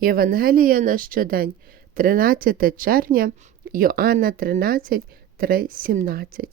Євангелія на щодень, 13 червня, Йоанна 13, 3, 17.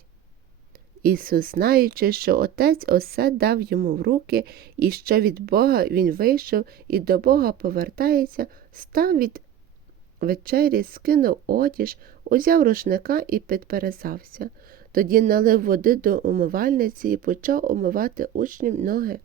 Ісус, знаючи, що Отець усе дав йому в руки, і що від Бога він вийшов і до Бога повертається, став від вечері, скинув одіж, узяв рушника і підперезався. Тоді налив води до умивальниці і почав умивати учням ноги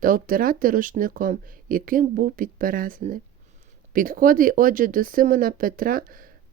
та обтирати рушником, яким був підперезаний. Підходить, отже, до Симона Петра,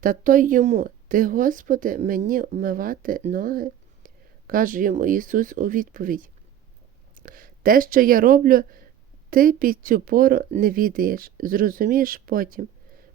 та той йому Ти, Господи, мені вмивати ноги? каже йому Ісус у відповідь. Те, що я роблю, ти під цю пору не відаєш, зрозумієш потім.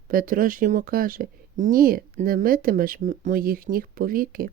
Петро ж йому каже Ні, не митимеш моїх ніг повіки.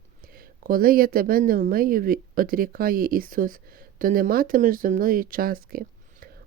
Коли я тебе не вмию, одрікає Ісус, то не матимеш зо мною частки.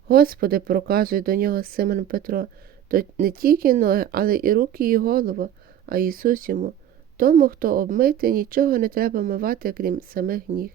Господи, проказує до нього Симон Петро, то не тільки ноги, але і руки, і голову, а Ісус йому. Тому, хто обмитий, нічого не треба мивати, крім самих ніг.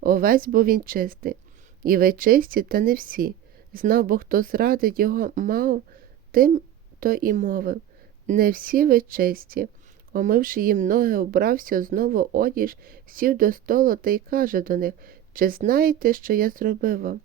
Овець бо він чистий. І ви чисті, та не всі. Знав бо хто зрадить його мав, тим то і мовив. Не всі ви чисті. Омивши їм ноги, убрався знову одіж, сів до столу та й каже до них Чи знаєте, що я зробив вам?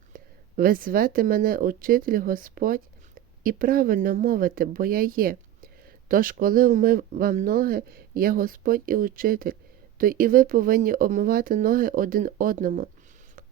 Ви звете мене учитель Господь, і правильно мовите, бо я є. Тож, коли вмив вам ноги, я Господь і учитель, то і ви повинні омивати ноги один одному.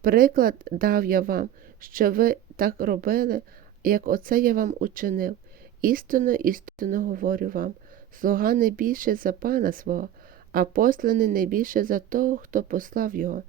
Приклад дав я вам, що ви так робили, як оце я вам учинив. Істинно, істинно говорю вам, слуга не більше за пана свого, а посланий не більше за того, хто послав його.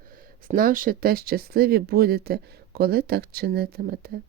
Знавши те, щасливі будете, коли так чинитимете.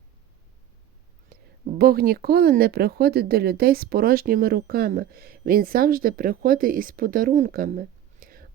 Бог ніколи не приходить до людей з порожніми руками, Він завжди приходить із подарунками.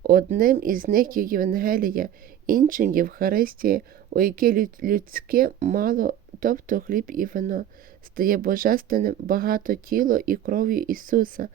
Одним із них є Євангелія, іншим Євхаристія, у якій люд- людське мало, тобто хліб і вино, стає божественним багато тіло і кров'ю Ісуса.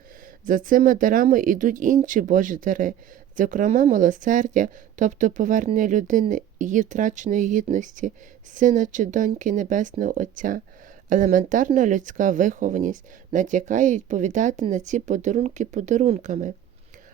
За цими дарами йдуть інші Божі дари, зокрема милосердя, тобто повернення людини її втраченої гідності, сина чи доньки Небесного Отця. Елементарна людська вихованість натякає відповідати на ці подарунки подарунками.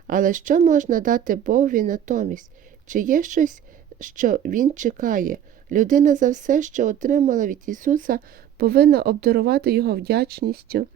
Але що можна дати Богові натомість? Чи є щось, що Він чекає? Людина за все, що отримала від Ісуса, повинна обдарувати Його вдячністю,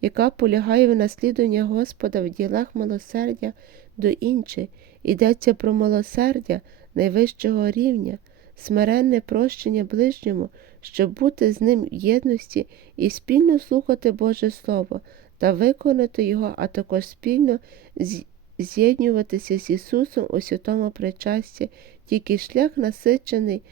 яка полягає в наслідуванні Господа в ділах милосердя до інших. Йдеться про милосердя найвищого рівня, смиренне прощення ближньому, щоб бути з ним в єдності і спільно слухати Боже Слово та виконати його, а також спільно з- з'єднуватися з Ісусом у святому причасті, тільки шлях насичений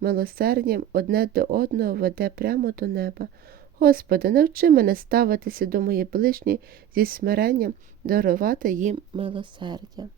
милосердям одне до одного веде прямо до неба. Господи, навчи мене ставитися до моєї ближні зі смиренням, дарувати їм милосердя.